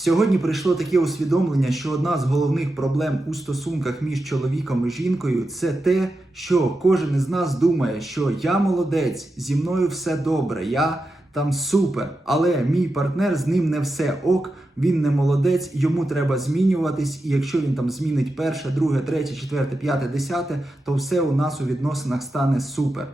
Сьогодні прийшло таке усвідомлення, що одна з головних проблем у стосунках між чоловіком і жінкою це те, що кожен із нас думає, що я молодець, зі мною все добре, я там супер, але мій партнер з ним не все ок, він не молодець, йому треба змінюватись, і якщо він там змінить перше, друге, третє, четверте, п'яте, десяте, то все у нас у відносинах стане супер.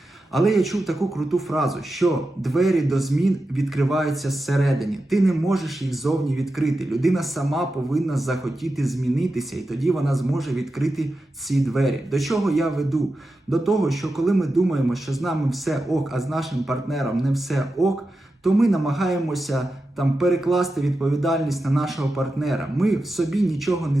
Але я чув таку круту фразу, що двері до змін відкриваються зсередині. Ти не можеш їх зовні відкрити. Людина сама повинна захотіти змінитися, і тоді вона зможе відкрити ці двері. До чого я веду? До того, що коли ми думаємо, що з нами все ок, а з нашим партнером не все ок, то ми намагаємося там перекласти відповідальність на нашого партнера. Ми в собі нічого не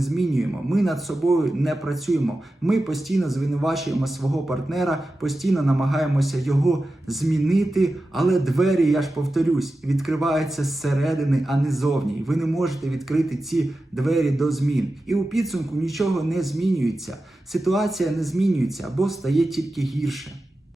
змінюємо. Ми над собою не працюємо. Ми постійно звинувачуємо свого партнера, постійно намагаємося його змінити. Але двері, я ж повторюсь, відкриваються зсередини, а не зовні. Ви не можете відкрити ці двері до змін. І у підсумку нічого не змінюється. Ситуація не змінюється або стає тільки гірше.